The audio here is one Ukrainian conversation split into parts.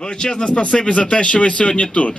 Величезне спасибі за те, що ви сьогодні тут.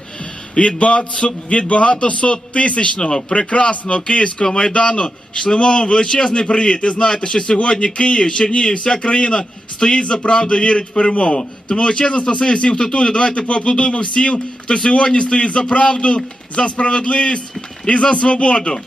Від багато, від багатосоттисячного прекрасного київського майдану шлемо вам величезний привіт. І знаєте, що сьогодні Київ, Чернігів, вся країна стоїть за правду, вірить в перемогу. Тому величезне спасибі всім, хто тут. І Давайте поаплодуємо всім, хто сьогодні стоїть за правду, за справедливість і за свободу.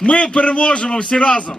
Ми переможемо всі разом.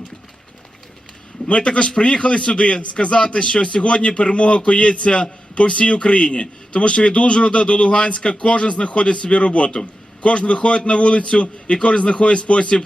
Ми також приїхали сюди сказати, що сьогодні перемога коїться по всій Україні, тому що від Ужгорода до Луганська кожен знаходить собі роботу. Кожен виходить на вулицю і кожен знаходить спосіб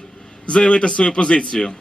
заявити свою позицію.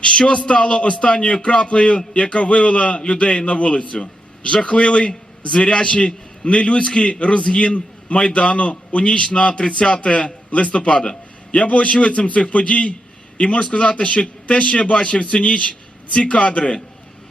Що стало останньою краплею, яка вивела людей на вулицю? Жахливий, звірячий, нелюдський розгін майдану у ніч на 30 листопада. Я був очевидцем цих подій, і можу сказати, що те, що я бачив цю ніч, ці кадри,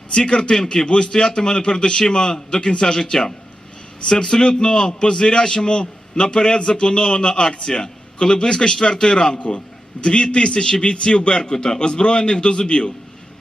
ці картинки будуть стояти в мене перед очима до кінця життя. Це абсолютно по звірячому наперед запланована акція, коли близько четвертої ранку дві тисячі бійців Беркута, озброєних до зубів,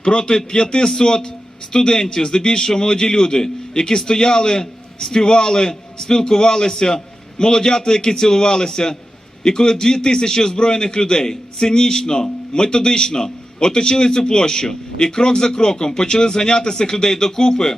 проти 500 студентів, здебільшого молоді люди, які стояли, співали, спілкувалися, молодята, які цілувалися. І коли дві тисячі озброєних людей цинічно, методично оточили цю площу і крок за кроком почали зганяти цих людей докупи,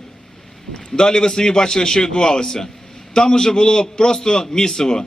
Далі ви самі бачили, що відбувалося. Там уже було просто місиво.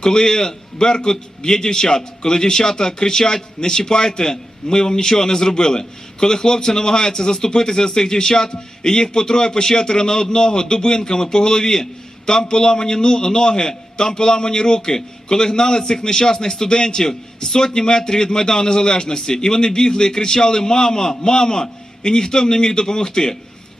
Коли Беркут б'є дівчат, коли дівчата кричать, не чіпайте, ми вам нічого не зробили. Коли хлопці намагаються заступитися за цих дівчат, і їх по троє, по четверо на одного дубинками по голові. Там поламані ну- ноги, там поламані руки. Коли гнали цих нещасних студентів сотні метрів від Майдану Незалежності, і вони бігли і кричали Мама, мама! І ніхто їм не міг допомогти.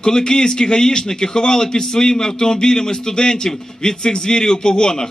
Коли київські гаїшники ховали під своїми автомобілями студентів від цих звірів у погонах,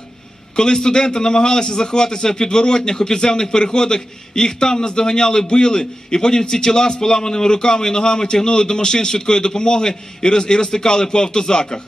коли студенти намагалися заховатися в підворотнях, у підземних переходах, їх там наздоганяли, били, і потім ці тіла з поламаними руками і ногами тягнули до машин швидкої допомоги і роз- і розтикали по автозаках.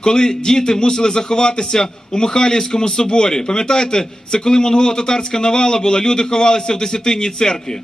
Коли діти мусили заховатися у Михайлівському соборі, пам'ятаєте, це коли монголо-татарська навала була, люди ховалися в десятинній церкві.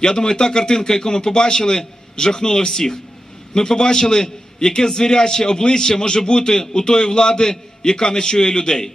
Я думаю, та картинка, яку ми побачили, жахнула всіх. Ми побачили, яке звіряче обличчя може бути у тої влади, яка не чує людей.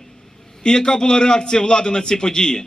І яка була реакція влади на ці події?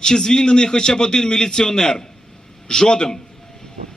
Чи звільнений хоча б один міліціонер? Жоден.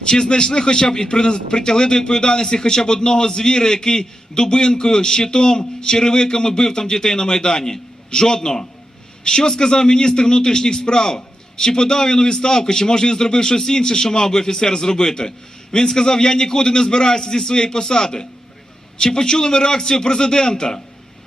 Чи знайшли хоча б і при- притягли до відповідальності хоча б одного звіра, який дубинкою, щитом, черевиками бив там дітей на Майдані? Жодного. Що сказав міністр внутрішніх справ? Чи подав він у відставку, чи може він зробив щось інше, що мав би офіцер зробити? Він сказав: Я нікуди не збираюся зі своєї посади. Чи почули ми реакцію президента?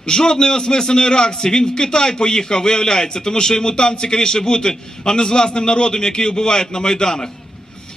Жодної осмисленої реакції. Він в Китай поїхав, виявляється, тому що йому там цікавіше бути, а не з власним народом, який убивають на майданах.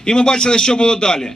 І ми бачили, що було далі.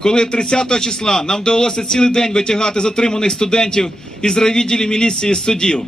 Коли 30 числа нам довелося цілий день витягати затриманих студентів із райвідділів міліції з судів.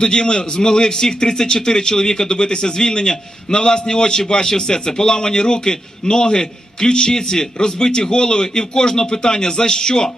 Тоді ми змогли всіх 34 чоловіка добитися звільнення. На власні очі бачив все це: поламані руки, ноги, ключиці, розбиті голови. І в кожного питання за що?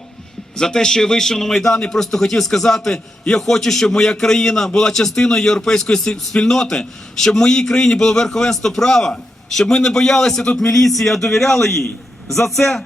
За те, що я вийшов на майдан і просто хотів сказати: я хочу, щоб моя країна була частиною європейської спільноти, щоб в моїй країні було верховенство права, щоб ми не боялися тут міліції, а довіряли їй. За це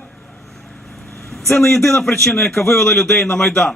це не єдина причина, яка вивела людей на майдан,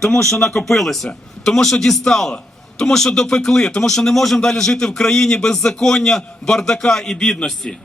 тому що накопилося, тому що дістало, тому що допекли, тому що не можемо далі жити в країні беззаконня, бардака і бідності.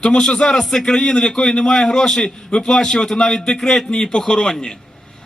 Тому що зараз це країна, в якої немає грошей виплачувати навіть декретні і похоронні.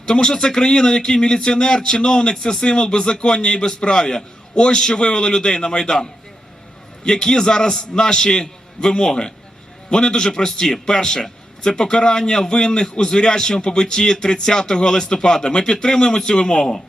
Тому що це країна, в якій міліціонер, чиновник це символ беззаконня і безправ'я. Ось що вивело людей на майдан. Які зараз наші вимоги? Вони дуже прості. Перше, це покарання винних у звірячому побитті 30 листопада. Ми підтримуємо цю вимогу.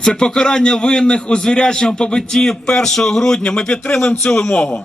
Це покарання винних у звірячому побитті 1 грудня. Ми підтримуємо цю вимогу.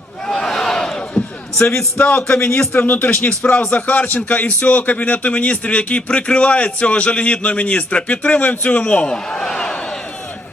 Це відставка міністра внутрішніх справ Захарченка і всього кабінету міністрів, який прикриває цього жалюгідного міністра. Підтримуємо цю вимогу.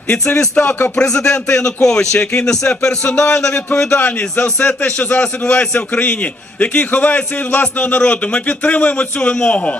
І це відставка президента Януковича, який несе персональну відповідальність за все те, що зараз відбувається в країні, який ховається від власного народу. Ми підтримуємо цю вимогу.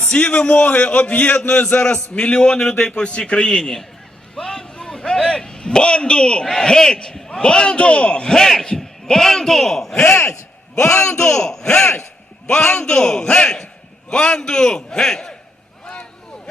Ці вимоги об'єднують зараз мільйони людей по всій країні. Банду геть! Банду геть! Банду геть! Банду геть! Банду геть! Банду геть!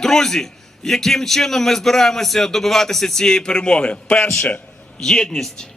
Друзі, яким чином ми збираємося добиватися цієї перемоги? Перше єдність.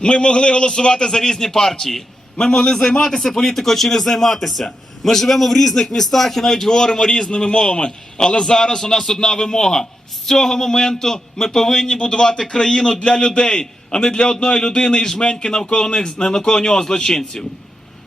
Ми могли голосувати за різні партії. Ми могли займатися політикою чи не займатися. Ми живемо в різних містах і навіть говоримо різними мовами. Але зараз у нас одна вимога. З цього моменту ми повинні будувати країну для людей, а не для одної людини і жменьки навколо них навколо нього злочинців.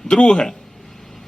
Друге,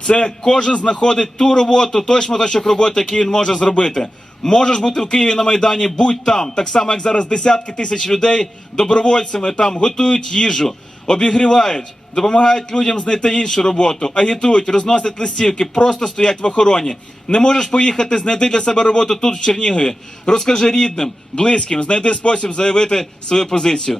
це кожен знаходить ту роботу, той шматочок роботи, який він може зробити. Можеш бути в Києві на Майдані, будь там. Так само, як зараз десятки тисяч людей добровольцями там готують їжу, обігрівають, допомагають людям знайти іншу роботу, агітують, розносять листівки, просто стоять в охороні. Не можеш поїхати, знайди для себе роботу тут, в Чернігові. Розкажи рідним, близьким, знайди спосіб заявити свою позицію.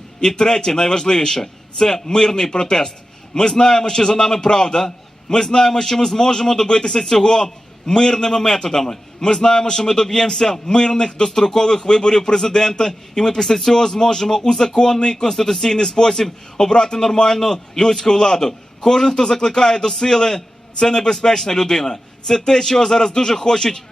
І третє, найважливіше це мирний протест. Ми знаємо, що за нами правда. Ми знаємо, що ми зможемо добитися цього мирними методами. Ми знаємо, що ми доб'ємося мирних дострокових виборів президента, і ми після цього зможемо у законний конституційний спосіб обрати нормальну людську владу. Кожен, хто закликає до сили, це небезпечна людина. Це те, чого зараз дуже хочуть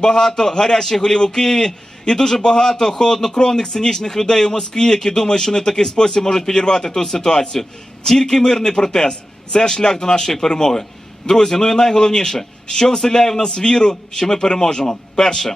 багато гарячих голів у Києві, і дуже багато холоднокровних цинічних людей у Москві, які думають, що вони в такий спосіб можуть підірвати ту ситуацію. Тільки мирний протест це шлях до нашої перемоги. Друзі, ну і найголовніше, що вселяє в нас віру, що ми переможемо. Перше,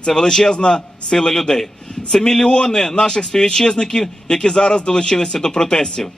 це величезна сила людей. Це мільйони наших співвітчизників, які зараз долучилися до протестів.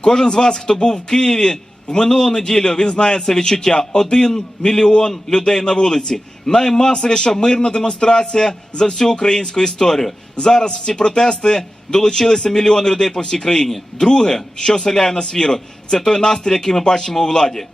Кожен з вас, хто був в Києві в минулу неділю, він знає це відчуття. Один мільйон людей на вулиці. Наймасовіша мирна демонстрація за всю українську історію. Зараз в ці протести долучилися мільйони людей по всій країні. Друге, що вселяє в нас віру, це той настрій, який ми бачимо у владі.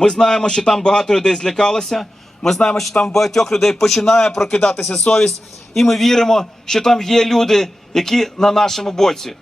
Ми знаємо, що там багато людей злякалося. Ми знаємо, що там багатьох людей починає прокидатися совість, і ми віримо, що там є люди, які на нашому боці.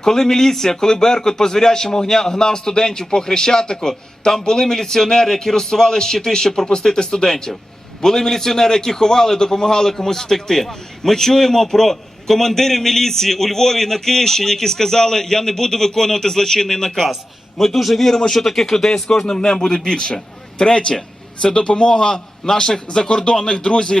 Коли міліція, коли Беркут по звірячому гнав студентів по хрещатику, там були міліціонери, які розсували щити, щоб пропустити студентів. Були міліціонери, які ховали, допомагали комусь втекти. Ми чуємо про командирів міліції у Львові на Київщині, які сказали, я не буду виконувати злочинний наказ. Ми дуже віримо, що таких людей з кожним днем буде більше. Третє це допомога наших закордонних друзів і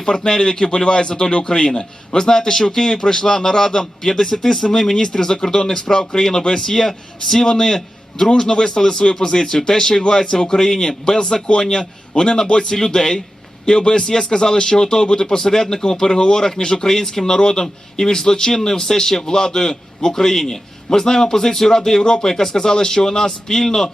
партнерів, які вболівають за долю України. Ви знаєте, що в Києві пройшла нарада 57 міністрів закордонних справ країн ОБСЄ. Всі вони дружно висловили свою позицію. Те, що відбувається в Україні, беззаконня. Вони на боці людей. І ОБСЄ сказали, що готові бути посередником у переговорах між українським народом і між злочинною все ще владою в Україні. Ми знаємо позицію Ради Європи, яка сказала, що вона спільно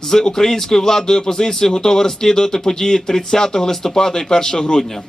з українською владою опозицією готова розслідувати події 30 листопада і 1 грудня.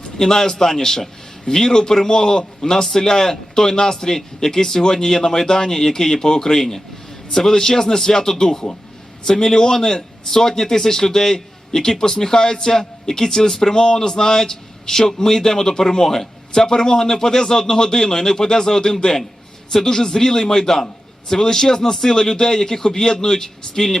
І найостанніше віру у перемогу в нас вселяє той настрій, який сьогодні є на майдані, який є по Україні. Це величезне свято духу. Це мільйони, сотні тисяч людей, які посміхаються, які цілеспрямовано знають, що ми йдемо до перемоги. Ця перемога не впаде за одну годину і не впаде за один день. Це дуже зрілий майдан. Це величезна сила людей, яких об'єднують спільні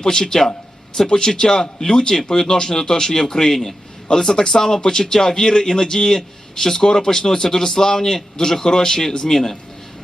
почуття. Це почуття люті по відношенню до того, що є в країні. Але це так само почуття віри і надії, що скоро почнуться дуже славні, дуже хороші зміни.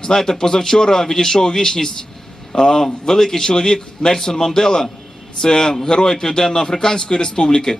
Знаєте, позавчора відійшов у вічність а, великий чоловік Нельсон Мандела, це герой Південно-Африканської Республіки.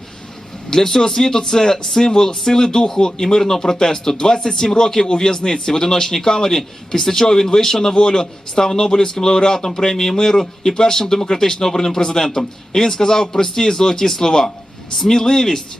Для всього світу це символ сили духу і мирного протесту. 27 років у в'язниці в одиночній камері. Після чого він вийшов на волю, став Нобелівським лауреатом премії миру і першим демократично обраним президентом. І він сказав прості золоті слова: сміливість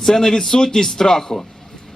це не відсутність страху,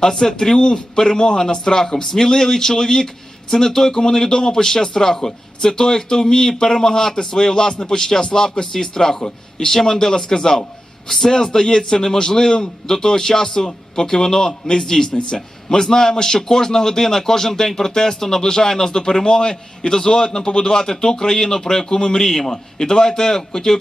а це тріумф, перемога над страхом. Сміливий чоловік це не той, кому невідомо почуття страху. Це той, хто вміє перемагати своє власне почуття слабкості і страху. І ще Мандела сказав: все здається неможливим до того часу, поки воно не здійсниться. Ми знаємо, що кожна година, кожен день протесту наближає нас до перемоги і дозволить нам побудувати ту країну, про яку ми мріємо. І давайте хотів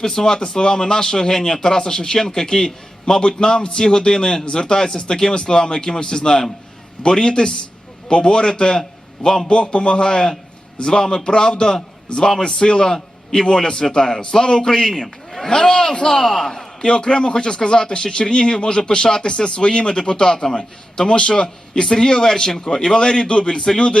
підсумувати словами нашого генія Тараса Шевченка, який, мабуть, нам в ці години звертається з такими словами, які ми всі знаємо: борітесь, поборете, вам Бог помагає. З вами правда, з вами сила і воля святая. Слава Україні! Героям слава! І окремо хочу сказати, що Чернігів може пишатися своїми депутатами, тому що і Сергій Оверченко, і Валерій Дубіль це люди,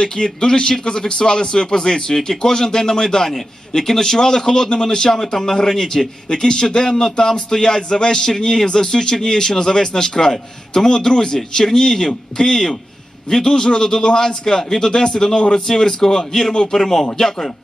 які дуже чітко зафіксували свою позицію, які кожен день на майдані, які ночували холодними ночами там на граніті, які щоденно там стоять за весь Чернігів, за всю Чернігівщину, за весь наш край. Тому, друзі, Чернігів, Київ. від Ужгорода до Луганська, від Одеси до Новгород-Сіверського. Віримо в перемогу. Дякую.